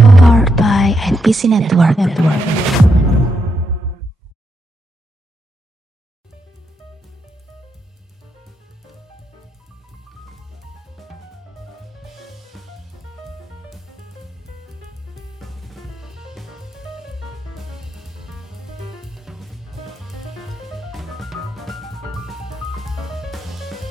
Powered by NPC Network. Network.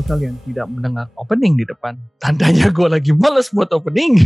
Kalau kalian tidak mendengar opening di depan, tandanya gue lagi males buat opening.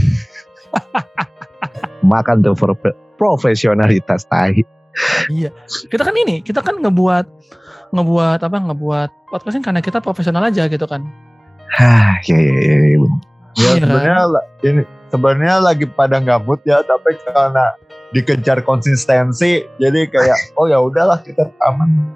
Makan tuh for profesionalitas tahi. iya, kita kan ini, kita kan ngebuat ngebuat apa? Ngebuat podcastnya karena kita profesional aja gitu kan. Hah, ya ya ya. ya. Ya Iya. sebenarnya ini sebenarnya lagi pada gabut ya, tapi karena dikejar konsistensi, jadi kayak oh ya udahlah kita rekaman.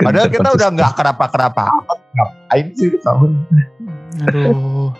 Padahal kita udah nggak kenapa-kenapa ngapain sih rekaman? Aduh,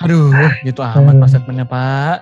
aduh, gitu amat pas segmennya Pak.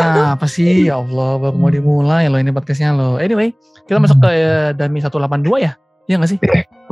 Nah, apa sih? Ya Allah, baru mau dimulai loh ini podcastnya loh. Anyway, kita masuk ke eh, Dami 182 ya? Iya nggak sih?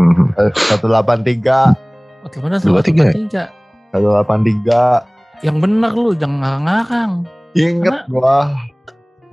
Mhm. Satu delapan tiga, Oh, telepon Dua, tiga. satu delapan tiga. Yang benar lu, jangan ngarang-ngarang. Ingat gua.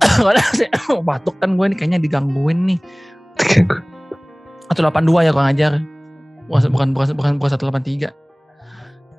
Saya batuk kan gue nih kayaknya digangguin nih. 182 ya kalau ngajar. Bukan bukan bukan bukan, bukan 183.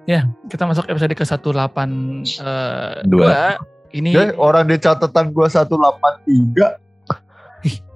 Ya, kita masuk episode ke 182. eh, Dua. Ini Ya, orang di catatan gua 183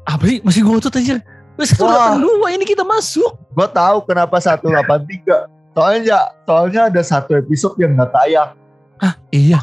apa sih? Masih ngotot aja. Wes 182 ini kita masuk. Gua tahu kenapa 183 Soalnya soalnya ada satu episode yang nggak tayang Ah, iya.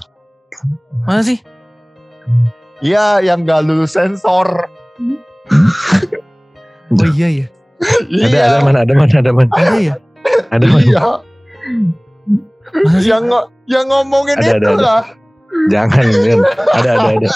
Mana sih? Iya yang gak lulus sensor Oh iya ya. Ada ada mana ada mana ada mana Ada ya. ada mana. Iya yang, yang ngomongin Ada, ada, itu ada. lah Jangan kan. Ada ada ada.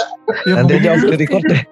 Ya, Nanti aja off dulu. the record deh.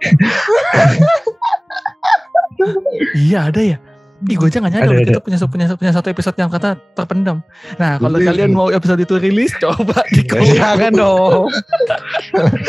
Iya ada ya. Ih gue aja gak nyadar Ada, loh, ada. kita punya, punya, punya satu episode yang kata terpendam. Nah kalau Iya. kalian mau episode itu rilis coba di komen. Jangan dong.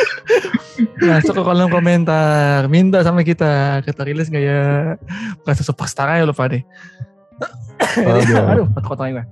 Masuk ke kolom komentar. Minta sama kita. Kita rilis gak ya? Bukan superstar aja lupa deh. Aduh. Kotor-kotornya gue.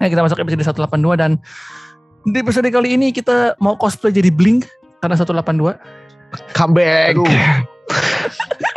Nah kita masuk episode 182 dan di episode kali ini kita mau cosplay jadi Blink karena 182. Comeback.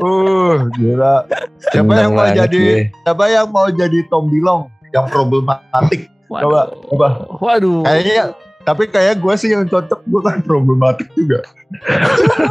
Uh, gila. Siapa yang mau jadi gue. siapa yang mau jadi Tom Bilong yang problematik? Coba, coba. Waduh. Kayaknya tapi kayak gue sih yang cocok gue kan problematik juga.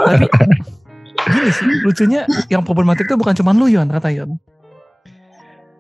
Tapi gini sih, lucunya yang problematik itu bukan cuma lu Yon, kata Yon.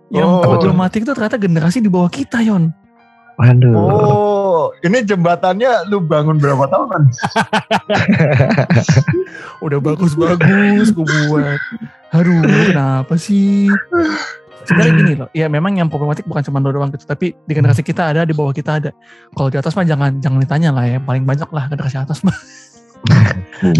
Yang Oh. problematik itu ternyata generasi di bawah kita Yon. Waduh. Oh, ini jembatannya lu bangun berapa tahun kan? Udah bagus-bagus gue buat. Aduh, kenapa sih? Sebenarnya gini loh, ya memang yang problematik bukan cuma lu doang gitu, tapi di generasi kita ada, di bawah kita ada. Kalau di atas mah jangan jangan ditanya lah ya, paling banyak lah generasi atas mah.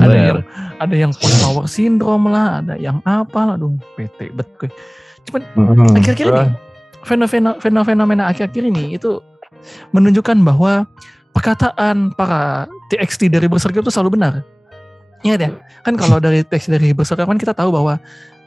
ada yang ada yang power syndrome lah, ada yang apa lah, aduh, PT bet gue. Cuman Mhm. akhir-akhir ini fenomena fenomena akhir-akhir ini itu menunjukkan bahwa perkataan para TXT dari Berserker itu selalu benar. Ingat ya, kan kalau dari TXT dari Berserker kan kita tahu bahwa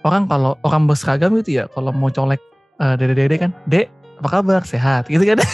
orang kalau orang berseragam itu ya kalau mau colek eh, dede-dede kan, dek apa kabar sehat gitu kan?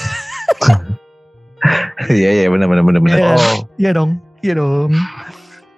Iya iya benar benar benar benar. Iya. Oh, Iya dong, iya dong.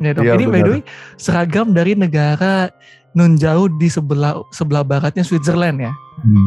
Iya dong. Iya, Ini by the way seragam dari negara nun jauh di sebelah sebelah baratnya Switzerland ya.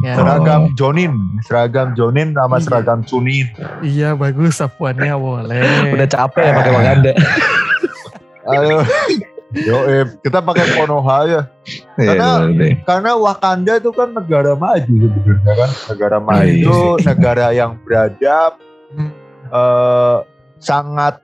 Ya. seragam Jonin, seragam Jonin sama Iya. seragam Sunin. Iya bagus sapuannya boleh. Udah capek ya pakai Wakanda. Ayo. Yo, eh, kita pakai Konoha ya. Iya Karena-. Karena Wakanda itu kan negara maju sebenarnya kan, negara maju, Iya negara yang beradab, Hmm. eh, sangat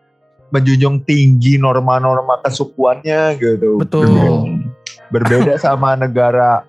menjunjung tinggi norma-norma kesukuannya gitu. Betul. Berbeda sama negara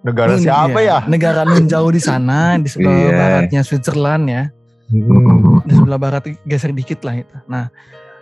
negara Ini siapa dia, ya? Negara nun jauh di sana, di sebelah Iya. baratnya Switzerland ya. Hmm. Di sebelah barat geser dikit lah itu. Nah,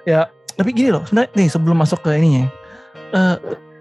ya tapi gini loh, sebenarnya nih sebelum masuk ke ininya, eh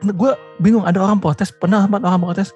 gue bingung ada orang protes, pernah sempat orang protes,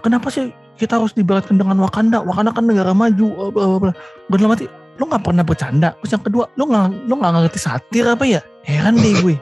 kenapa sih kita harus dibaratkan dengan Wakanda? Wakanda kan negara maju, bla bla bla. Gue dalam hati, lo nggak pernah bercanda. Terus yang kedua, lo nggak lo nggak ngerti satir apa ya? Heran deh gue.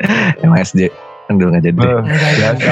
Emang SJ kan dulu nggak jadi. Biasa, biasa.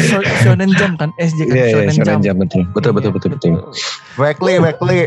Sho- Shonen Jump kan, SJ kan Iya, iya, Shonen Shonen Jump. Betul. Betul, betul, betul, betul. Weekly, weekly.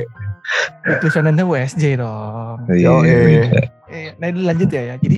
Itu Shonen Jump WSJ dong. Iya, Yo, iya, eh. iya. Eh, Nah ini lanjut ya ya. Jadi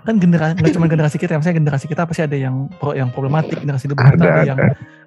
kan generasi nggak cuma generasi kita, misalnya generasi kita pasti ada yang pro, yang problematik, generasi kita Ada, ada yang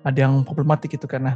ada. yang problematik gitu kan. Nah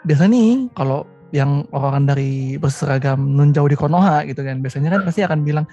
biasanya nih kalau yang orang dari berseragam nun jauh di Konoha gitu kan, biasanya kan pasti akan bilang,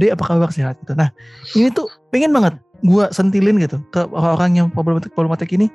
Dek apa kabar sehat gitu. Nah ini tuh pengen banget gua sentilin gitu ke orang-orang yang problematik problematik ini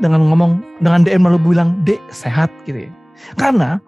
dengan ngomong dengan DM lalu bilang Dek sehat gitu ya. Karena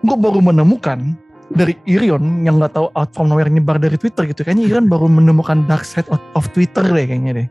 gue baru menemukan dari Irion yang nggak tahu out from nowhere nyebar dari Twitter gitu kayaknya Irion baru menemukan dark side of, of Twitter deh kayaknya deh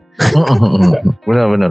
Benar, benar.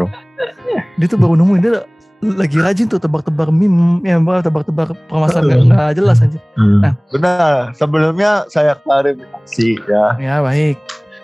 dia tuh baru nemuin dia lagi rajin tuh tebar-tebar meme ya tebar-tebar permasalahan nggak nggak jelas aja Nah. Benar. Sebelumnya saya klarifikasi ya. ya baik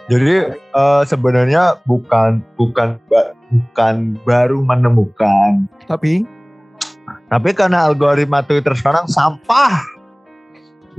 Jadi eh, sebenarnya bukan bukan bukan baru menemukan, tapi tapi karena algoritma Twitter sekarang sampah.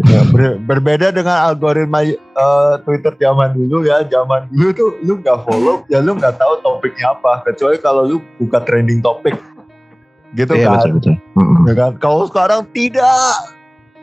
Ya, ber- berbeda dengan algoritma eh, Twitter zaman dulu ya. Zaman dulu tuh lu nggak follow, ya lu nggak tahu topiknya apa. Kecuali kalau lu buka trending topik, gitu Iya, kan. betul, betul. Mm-mm. Ya kan? Kalau sekarang tidak.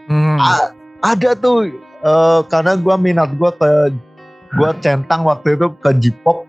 hmm, Ah, ada tuh eh, karena gua minat gua ke gua centang waktu itu ke J-pop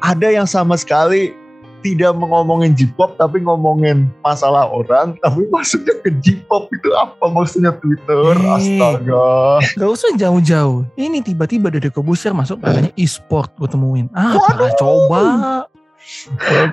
ada yang sama sekali tidak ngomongin J-pop tapi ngomongin masalah orang tapi masuknya ke J-pop itu apa maksudnya Twitter Eh. astaga gak usah jauh-jauh ini tiba-tiba dari Kobusier masuk katanya e-sport gue temuin ah Waduh. coba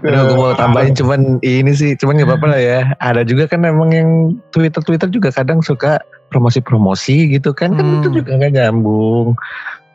Aduh, gue mau tambahin cuman ini sih, cuman nggak apa-apa lah ya. Ada juga kan emang yang Twitter Twitter juga kadang suka promosi-promosi gitu kan, kan Hmm. itu juga nggak nyambung.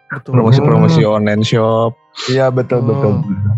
betul Promosi-promosi online shop. iya betul betul Oh.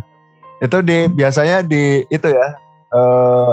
itu di biasanya di itu ya eh,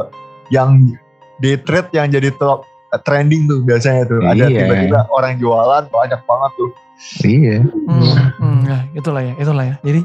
yang di thread yang jadi top trending tuh biasanya tuh ada Iya. tiba-tiba orang jualan banyak banget tuh Iya. hmm, hmm, ya, itulah ya itulah ya jadi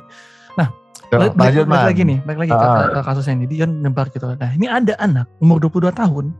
Balik, lanjut balik lagi nih, balik lagi ke, Ah. ke kasusnya ini. Dia nyebar gitu. Nah ini ada anak umur 22 tahun.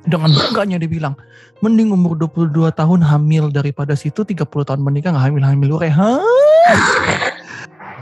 Dengan bangganya dia bilang, mending umur 22 tahun hamil daripada situ 30 tahun menikah nggak hamil-hamil lu Hah?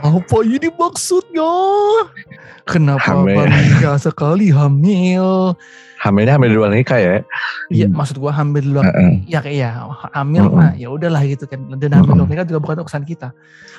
Apa ini maksudnya? Kenapa Hamil. sekali hamil? Hamilnya hamil di luar nikah ya. Iya, Hmm. maksud gua hamil di luar Heeh. ya kayak ya hamil Mm-mm. mah ya udahlah gitu kan dan hamil Mm-mm. mereka juga bukan urusan kita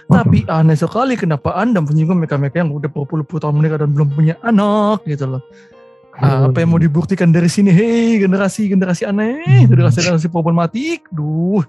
tapi aneh sekali kenapa anda menyinggung mereka-mereka yang udah berpuluh-puluh tahun menikah dan belum punya anak gitu loh Ah, apa yang mau dibuktikan dari sini hei generasi generasi aneh generasi generasi problematik duh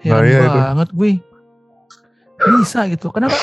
Nah, heran iya itu. banget gue bisa gitu. Kenapa?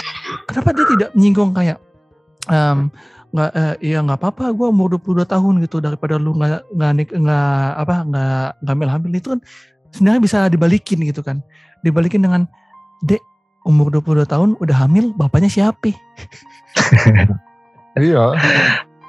Kenapa dia tidak menyinggung kayak em, nggak eh, ya nggak apa-apa gue umur 22 tahun gitu daripada lu nggak nggak nggak apa nggak nggak hamil hamil. Itu kan sebenarnya bisa dibalikin gitu kan. Dibalikin dengan dek umur 22 tahun udah hamil bapaknya siapa? Iya.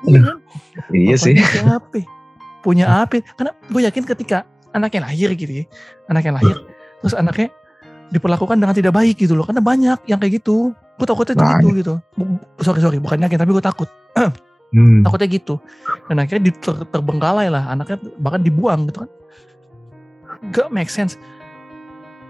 Iya kan? Iya sih. Siapa? Punya apa? Karena gue yakin ketika anaknya lahir gitu ya anaknya lahir terus anaknya diperlakukan dengan tidak baik gitu loh. Karena banyak yang kayak gitu. Gue takutnya Banyak. gitu. Gitu Bu- sorry sorry. Bukan yakin tapi gue takut. Hmm. takutnya gitu. Dan akhirnya ter- terbengkalai lah. Anaknya bahkan dibuang gitu kan. Gak make sense.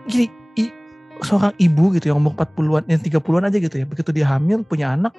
Gini i- seorang ibu gitu yang umur 40-an yang 30-an aja gitu ya. Begitu dia hamil punya anak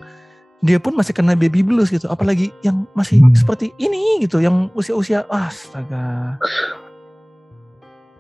dia pun masih kena baby blues gitu. Apalagi yang masih Hmm. seperti ini gitu. Yang usia-usia astaga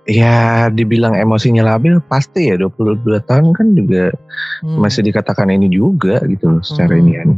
Ya dibilang emosinya labil pasti ya 22 tahun kan juga Hmm. masih dikatakan ini juga gitu loh secara Hmm. ini.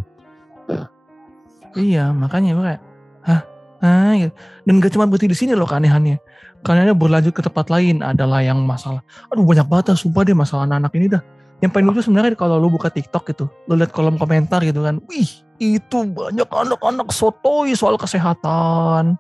Iya, makanya gue kayak, hah, hah, gitu. Dan gak cuma berhenti di sini loh keanehannya. Keanehannya berlanjut ke tempat lain adalah yang masalah. Aduh banyak banget sumpah deh masalah anak-anak ini dah. Yang paling lucu sebenarnya kalau lu buka TikTok gitu, lu lihat kolom komentar gitu kan, wih itu banyak anak-anak sotoy soal kesehatan.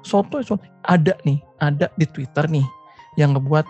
Sotoy, sotoy. Ada nih, ada di Twitter nih yang ngebuat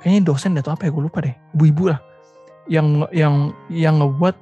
kayaknya dosen atau apa ya gue lupa deh. Ibu-ibu lah. Yang yang yang ngebuat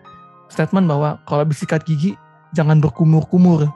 statement bahwa kalau habis sikat gigi jangan berkumur-kumur.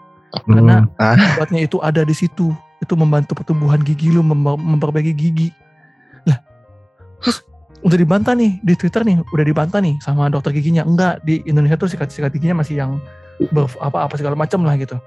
Karena Hmm. ah, obatnya itu ada di situ. Itu membantu pertumbuhan gigi lu mem- memperbaiki gigi. Lah terus udah dibantah nih di twitter nih udah dibantah nih sama dokter giginya. Enggak di Indonesia tuh sikat sikat giginya masih yang ber, apa apa segala macam lah gitu.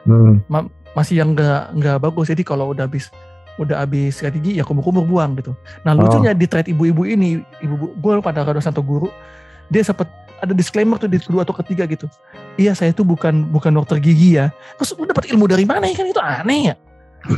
Hmm. masih yang enggak enggak bagus. Jadi kalau udah habis udah habis sikat gigi ya kumur-kumur buang gitu nah Oh. lucunya di thread ibu-ibu ini ibu gue pada ada satu guru dia sempat ada disclaimer tuh di kedua atau ketiga gitu iya saya tuh bukan bukan dokter gigi ya terus lu dapat ilmu dari mana ya kan itu aneh ya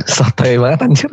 sotoy banget anjir.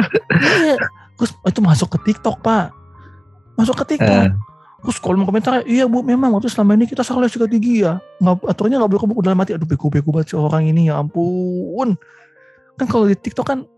Iya. Terus itu masuk ke TikTok, Pak. Masuk ke TikTok. Eh. Terus kalau mau komentar, iya bu memang waktu selama ini kita salah sikat gigi ya. Nggak, aturannya nggak boleh kebuk dalam mati. Aduh bego-bego banget si orang ini ya ampun. Kan kalau di TikTok kan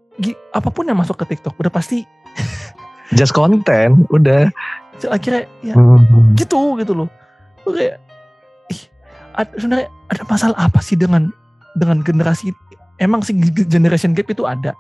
apa pun yang masuk ke TikTok udah pasti Just konten, udah. akhirnya ya Hmm. gitu gitu loh. Lu kayak ih, ad- sebenarnya ada masalah apa sih dengan dengan generasi emang sih generation gap itu ada.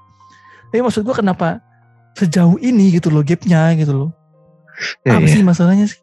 Tapi maksud gua kenapa sejauh ini gitu loh gapnya gitu loh. Ya, apa ya. sih masalahnya sih?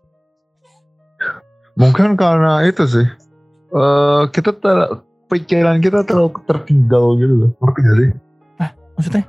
Mungkin karena itu sih. eh kita ter, pikiran kita terlalu tertinggal gitu loh. Ngerti gak sih? Maksudnya?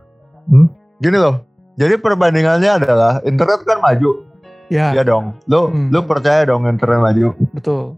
Gini loh. Jadi perbandingannya adalah internet kan maju. Ya, Ya dong. Lu Hmm. lu percaya dong internet maju. betul.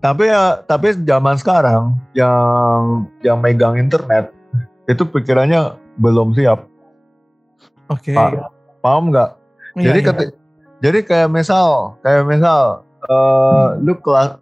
Tapi ya tapi zaman sekarang yang yang megang internet itu pikirannya belum siap. Oke. Pak. Paham nggak? Iya, jadi iya. keti- jadi kayak misal kayak misal eh lu kelas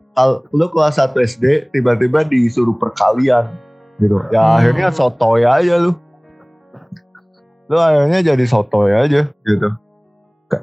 lu kelas 1 SD tiba-tiba disuruh perkalian gitu. Ya Hmm. akhirnya sotoy aja lu. Lu akhirnya jadi sotoy aja gitu.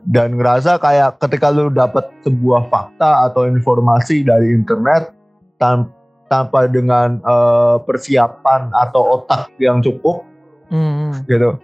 Dan ngerasa kayak ketika lu dapat sebuah fakta atau informasi dari internet tan- tanpa dengan eh, persiapan atau otak yang cukup Hmm, gitu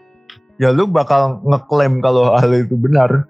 ya lu bakal ngeklaim kalau hal itu benar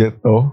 gitu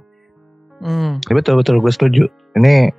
Hmm, Ya, betul betul gue setuju. Ini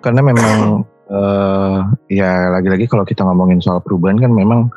karena memang eh ya lagi-lagi kalau kita ngomongin soal perubahan kan memang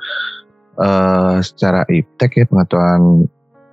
eh secara iptek ya pengetahuan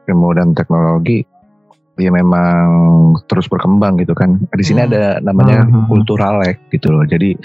ilmu dan teknologi ya memang terus berkembang gitu kan. Di sini Hmm. ada namanya Hmm. kultural lag gitu loh. Jadi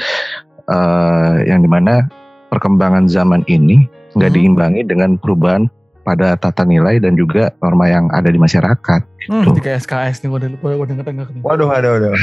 eh yang di mana perkembangan zaman ini nggak Hmm. diimbangi dengan perubahan pada tata nilai dan juga norma yang ada di masyarakat. hmm, Tuh. ketika SKS nih gue udah gue udah nih. waduh waduh waduh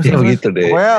Ya begitu deh. pokoknya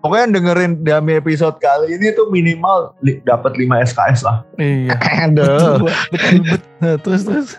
pokoknya dengerin dalam episode kali ini tuh minimal li, dapat 5 SKS lah Iya. Aduh. betul, betul, betul. Nah, terus terus.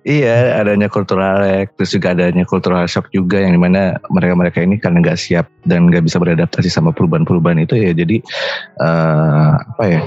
Iya, adanya cultural lag, terus juga adanya cultural shock juga yang di mana mereka-mereka ini karena nggak siap dan nggak bisa beradaptasi sama perubahan-perubahan itu ya jadi eh, apa ya?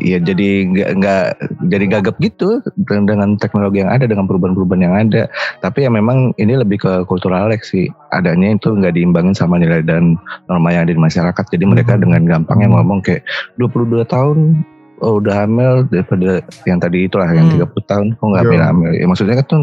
Ya jadi nggak nggak jadi gagap gitu dengan, dengan teknologi yang ada dengan perubahan-perubahan yang ada. Tapi ya memang ini lebih ke cultural lag sih. Adanya itu nggak diimbangin sama nilai dan norma yang ada di masyarakat. Jadi mereka Hmm. dengan gampangnya ngomong kayak 22 tahun oh udah hamil daripada yang tadi itulah yang Hmm. 30 tahun kok nggak Iya. hamil hamil ya maksudnya kan tuh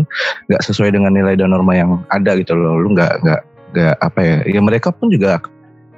nggak sesuai dengan nilai dan norma yang ada gitu loh lu nggak nggak nggak apa ya ya mereka pun juga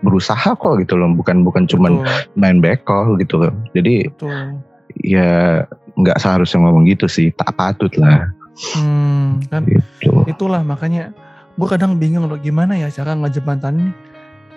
berusaha kok gitu loh. Bukan bukan cuman Betul, main backcall gitu loh. Jadi betul. ya nggak seharusnya ngomong gitu sih. Tak patut lah. Hmm, kan gitu. itulah makanya gue kadang bingung loh gimana ya cara ngejembatannya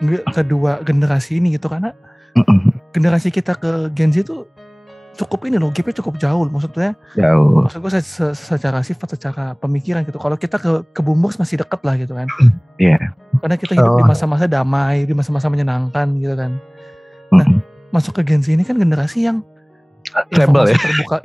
nge- kedua generasi ini gitu. Karena Mm-mm. generasi kita ke Gen Z itu cukup ini loh gapnya cukup jauh maksudnya jauh maksud gue se- se- secara sifat secara pemikiran gitu kalau kita ke ke boomers masih deket lah gitu kan Iya. karena kita hidup di Oh. masa-masa damai di masa-masa menyenangkan gitu kan Nah, Mm-mm. masuk ke Gen Z ini kan generasi yang Rebel informasi ya? terbuka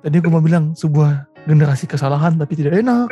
tadi gue mau bilang sebuah generasi kesalahan tapi tidak enak.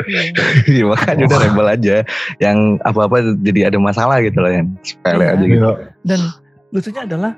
Iya, makanya udah rebel aja. Yang apa-apa jadi ada masalah gitu loh yang sepele Iya. aja gitu. Dan lucunya adalah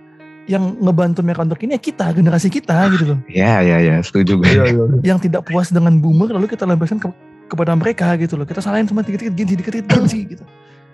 yang ngebantu mereka untuk ini ya kita generasi kita gitu loh. Ya ya ya setuju gue. Iya iya yang tidak puas dengan boomer lalu kita lampiaskan ke- kepada mereka gitu loh. Kita salahin cuma dikit-dikit Gen Z dikit-dikit Gen Z gitu.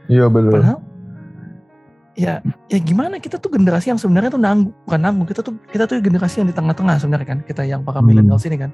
Iya bener. Padahal ya ya gimana? Kita tuh generasi yang sebenarnya tuh nanggung bukan nanggung. Kita tuh kita tuh generasi yang di tengah-tengah sebenarnya kan. Kita yang para Hmm. millennials ini kan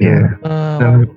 Iya. Eh, Dan-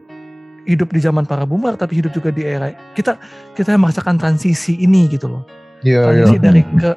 hidup di zaman para boomer tapi hidup juga di era kita kita yang merasakan transisi ini gitu loh. Iya iya. transisi dari ke ke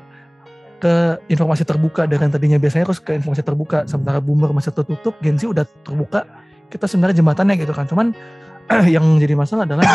ke informasi terbuka dengan tadinya biasanya harus ke informasi terbuka. Sementara boomer masih tertutup Gen Z udah terbuka kita sebenarnya jembatannya gitu kan. Cuman yang jadi masalah adalah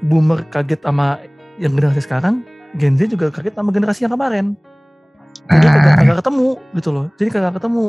boomer kaget sama yang generasi sekarang Gen Z juga kaget sama generasi yang kemarin. Jadi kagak, Ah, kagak ketemu gitu loh. Jadi kagak ketemu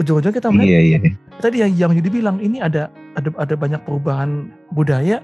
ujung-ujungnya kita melihat iya iya. tadi yang yang jadi bilang ini ada ada ada banyak perubahan budaya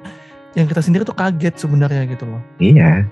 yang kita sendiri tuh kaget sebenarnya gitu loh Iya.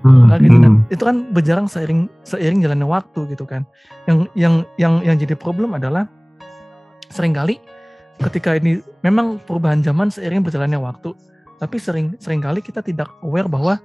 Hmm. kaget dan Hmm. itu kan berjarang seiring seiring jalannya waktu gitu kan yang yang yang yang jadi problem adalah sering kali ketika ini memang perubahan zaman seiring berjalannya waktu tapi sering sering kali kita tidak aware bahwa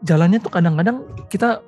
jalannya tuh kadang-kadang kita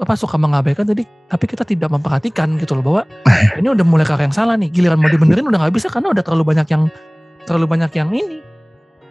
apa suka mengabaikan tadi tapi kita tidak memperhatikan gitu loh bahwa ini udah mulai ke arah yang salah nih giliran mau dibenerin udah nggak bisa karena udah terlalu banyak yang terlalu banyak yang ini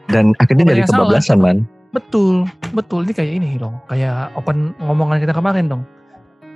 Dan akhirnya jadi salah. kebablasan man. betul betul ini kayak ini dong kayak open ngomongan kita kemarin dong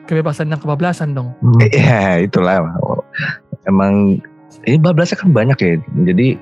kebebasan yang kebablasan dong Hmm. Iya itulah. Emang ini bablasnya kan banyak ya. Jadi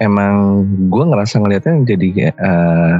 emang gue ngerasa ngelihatnya jadi eh,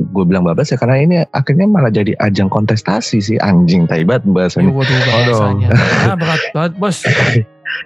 gue bilang bablas ya karena ini akhirnya malah jadi ajang kontestasi sih anjing taibat Ya, bahasanya. waduh bahasanya. Ah, berat banget bos.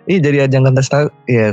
Iya jadi ajang kontestasi ya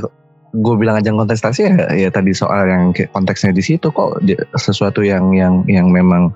gue bilang ajang kontestasi ya, ya tadi soal yang konteksnya di situ kok sesuatu yang yang yang memang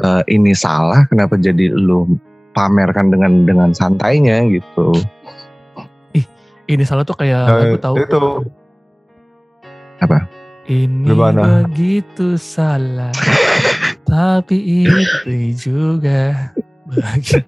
eh, ini salah kenapa jadi lu pamerkan dengan dengan santainya gitu. ini salah tuh kayak Nah, lagu tahu. itu ini Gimana? begitu salah tapi itu juga begitu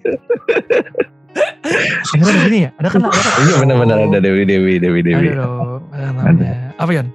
ada kan gini ya ada kan ada kan Iya benar-benar ada Dewi Dewi Dewi Dewi. ada dong ada namanya apa Yon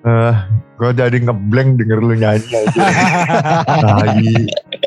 eh gue jadi ngeblank denger lu nyanyi aja.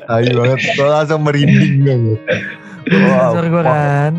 tai banget. Gue langsung merinding banget. Wow, gue kan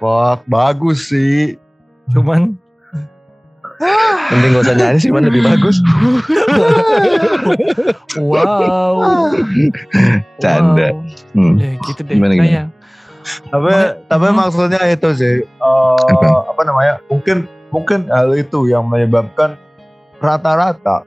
Wah, bagus sih. cuman Penting gak usah nyanyi sih man lebih bagus. wow Canda. Wow. Hmm. Ya gitu deh. Gimana, gimana? Kayak, Tapi tapi Hmm. maksudnya itu sih eh, Apa? apa namanya? Mungkin mungkin hal itu yang menyebabkan rata-rata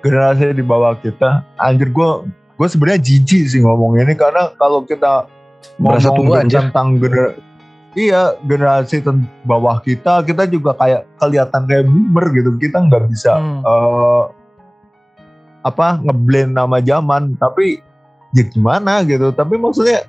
generasi di bawah kita anjir gue gue sebenarnya jijik sih ngomong ini karena kalau kita Merasa ngomong tua, tentang gener iya generasi bawah kita kita juga kayak kelihatan kayak boomer gitu. Kita nggak bisa hmm, eh apa ngeblend nama zaman. Tapi ya gimana gitu. Tapi maksudnya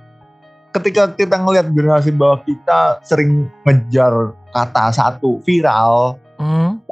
ketika kita ngelihat generasi bawah kita sering ngejar kata satu viral hmm,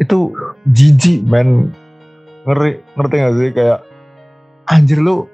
itu jijik men. Ngeri ngerti gak sih? Kayak anjir lu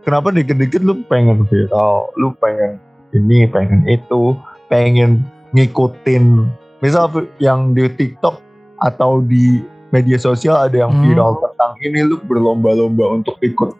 kenapa dikit-dikit lu pengen viral lu pengen ini pengen itu pengen ngikutin. Misal yang di TikTok atau di media sosial ada yang Hmm. viral tentang ini lu berlomba-lomba untuk ikut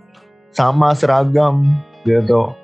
sama seragam gitu.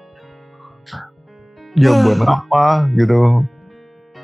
Ya Wah. buat apa gitu.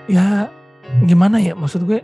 Ya gimana ya maksud gue?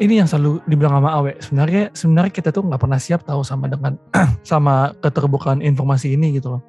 Ini yang selalu dibilang sama Awe sebenarnya sebenarnya kita tuh nggak pernah siap tahu sama dengan sama keterbukaan informasi ini gitu loh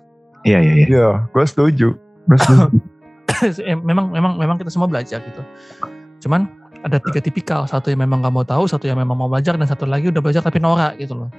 Iya iya iya. ya gue setuju. Gue setuju. Eh, memang memang memang kita semua belajar gitu. Cuman ada tiga tipikal. Satu yang memang nggak mau tahu satu yang memang mau belajar dan satu lagi udah belajar tapi norak gitu loh.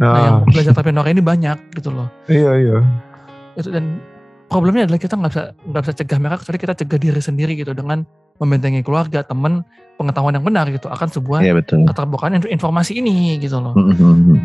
Nah, yang nah belajar tapi norak ini banyak gitu loh. Iya iya. Itu dan problemnya adalah kita nggak bisa nggak bisa cegah mereka kecuali kita cegah diri sendiri gitu dengan membentengi keluarga teman pengetahuan yang benar gitu akan sebuah Iya betul. keterbukaan inf- informasi ini gitu loh. Hmm, hmm.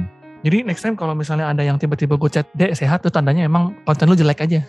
Jadi next time kalau misalnya ada yang tiba-tiba gue chat dek sehat tuh tandanya emang konten lu jelek aja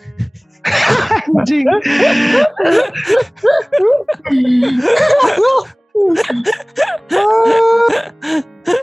Anjing.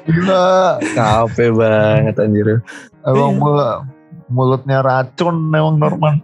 gila Capek banget anjir. emang Iya. mulut mulutnya racun emang Norman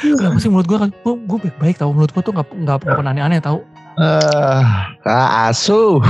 kenapa sih menurut gue kan gue, gue baik-baik tau menurut gue tuh nggak nggak nggak pernah aneh-aneh tau ah Ah asu.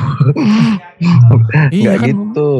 iya Gak kan gitu.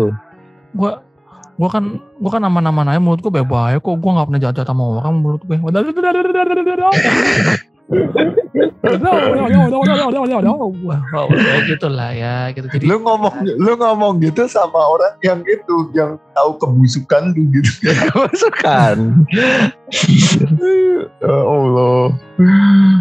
Gue gue kan gue kan aman-aman aja menurut gue baik-baik kok. Gue nggak pernah jahat sama orang menurut gue ya gitu lah ya gitu. Jadi lu ngomong lu ngomong gitu sama orang yang itu yang tahu kebusukan lu gitu. Masukan. Ya Allah.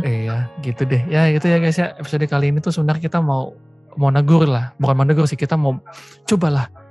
Iya, gitu deh. Ya itu ya guys ya. Episode kali ini tuh sebenarnya kita mau mau negur lah, bukan mau negur sih kita mau cobalah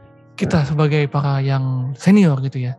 kita sebagai para yang senior gitu ya.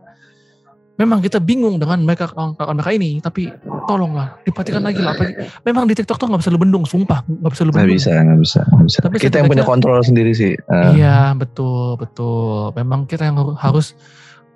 Memang kita bingung dengan mereka kawan mereka ini, tapi tolonglah diperhatikan lagi lah. Apalagi- Memang di TikTok tuh nggak bisa lu bendung, sumpah nggak bisa lu Nggak bendung. bisa, nggak bisa, nggak bisa. Tapi Kita yang punya kontrol sendiri sih. Eh, Iya betul betul. Memang kita yang har- harus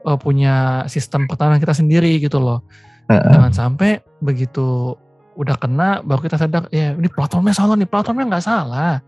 uh, punya sistem pertahanan kita sendiri gitu loh. Heeh. Jangan sampai begitu udah kena baru kita sadar ya ini platformnya salah nih. Platformnya nggak salah.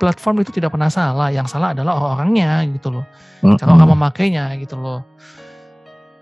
Platform itu tidak pernah salah. Yang salah adalah orang-orangnya gitu loh. Mm-mm. Cara orang memakainya gitu loh.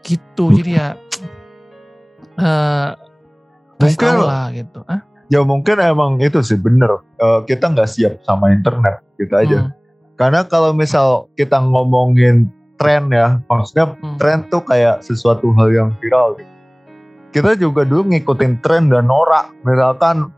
Gitu. Jadi ya eh kasih Mungkin- lah gitu. Ah, Ya mungkin emang itu sih bener. Eh, kita nggak siap sama internet gitu aja. hmm, Karena kalau misal kita ngomongin tren ya, maksudnya hmm. tren tuh kayak sesuatu hal yang viral. Gitu. Kita juga dulu ngikutin tren dan norak. Misalkan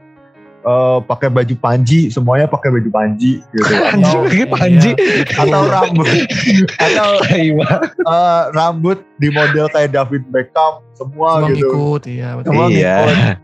eh, pakai baju panji, semuanya pakai baju panji gitu. Atau, pakai panji. Iya, atau rambut, atau eh, rambut di model kayak David Beckham, semua Semua gitu. ngikut ya betul. Semua Iya. ngikut.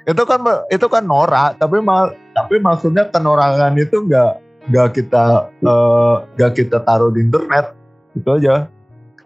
itu kan itu kan norak tapi mal, tapi maksudnya kenorakan itu nggak nggak kita eh, nggak kita taruh di internet itu aja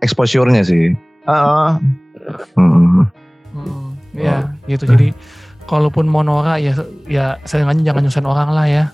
Exposure-nya sih. Ah, Mm-mm. Hmm, ya gitu. Jadi kalaupun mau norak ya ya sayangnya jangan nyusahin orang lah ya.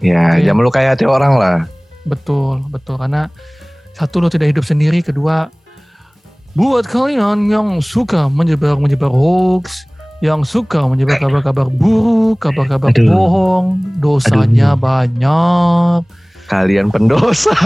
Ya, Iya. jangan melukai hati orang lah. Betul, betul. Karena satu lo tidak hidup sendiri, kedua buat kalian yang suka menyebar-menyebar hoax, yang suka menyebar kabar-kabar buruk, kabar-kabar Aduh. bohong, dosanya banyak. Kalian pendosa.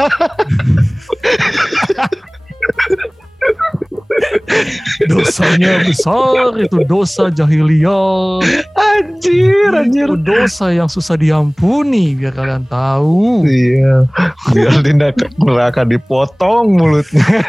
Dosanya besar, itu dosa jahiliyah. Anjir, anjir. Itu dosa yang susah diampuni, biar kalian tahu. Iya. Biar tindak neraka dipotong mulutnya.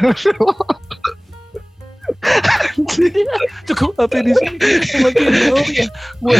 cukup sampai di sini makin jauh ya buat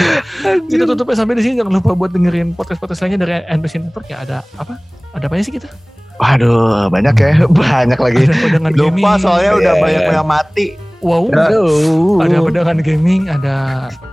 kita tutupnya sampai di sini jangan lupa buat dengerin podcast podcast lainnya dari NPC Network ya ada apa ada apa sih kita Waduh, banyak ya. Banyak lagi. ada pedangan gaming lupa soalnya udah Iya. banyak yang mati wow Aduh. ada pedangan gaming ada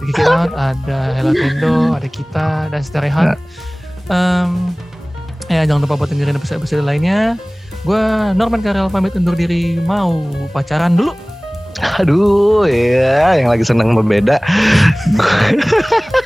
Geek Out ada Hellatendo ada kita dan Sterehat Em, ya jangan lupa buat dengerin episode episode lainnya gue Norman Karel pamit undur diri mau pacaran dulu Aduh, ya, yang lagi seneng berbeda.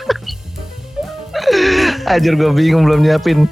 Anjir gue bingung belum nyiapin.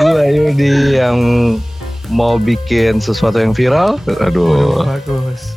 Gue Yudi yang mau bikin sesuatu yang viral. Aduh. bagus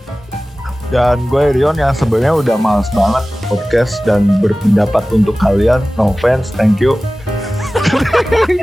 dan gue Rion yang sebenarnya udah males banget podcast dan berpendapat untuk kalian no fans thank you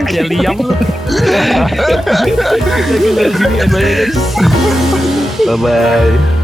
kayak liam lu Lagi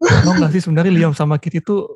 Tau gak sih sebenarnya Liam sama Kit itu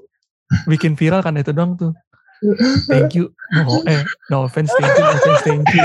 bikin viral kan itu doang tuh. Thank you. No, eh, no offense, thank you, no offense, thank you.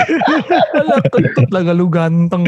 Alah, kentut lah gak lu ganteng.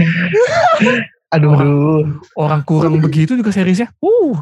Aduh, aduh. Orang kurang begitu juga seriesnya. Uh,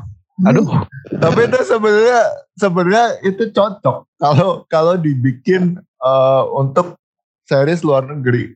Aduh. tapi itu sebenarnya sebenarnya itu cocok kalau kalau dibikin eh, untuk series luar negeri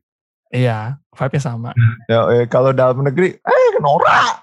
iya, vibe-nya sama. ya eh, kalau dalam negeri eh norak